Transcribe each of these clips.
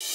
Hello,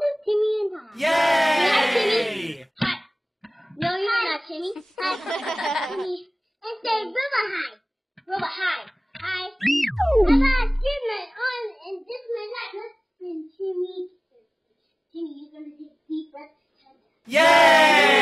this Timmy and Tom. Yay! Hi, Timmy. Hi. No, you're not Timmy. Hi, Timmy. And say Bubba hi. Bubba hi. Hi. Bubba, give my arm and this my leg. Listen, Timmy. Timmy, you're gonna take deep breaths. Yay!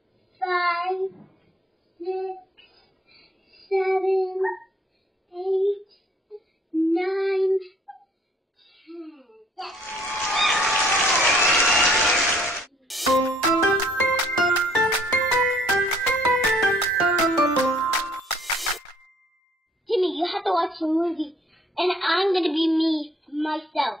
Have to watch the movie, and I'm gonna be me myself.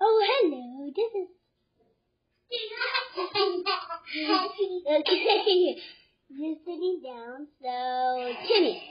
Oh, hello. This is. okay. You're sitting down, so Timmy.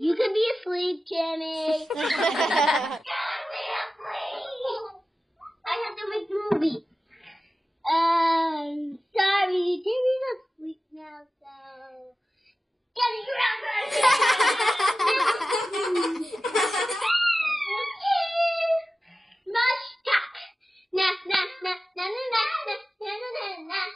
You could be asleep, Jimmy. I have to make the movie.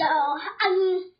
야, 안.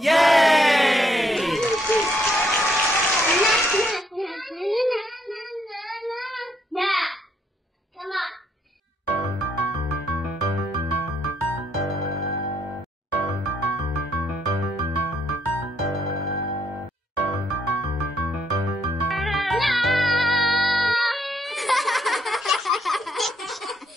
耶！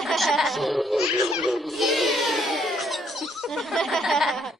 Cute.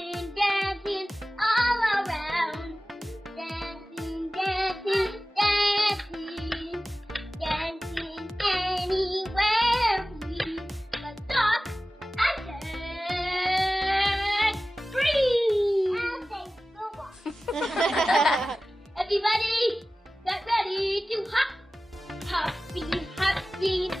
ready, get ready to hop, hop, be happy.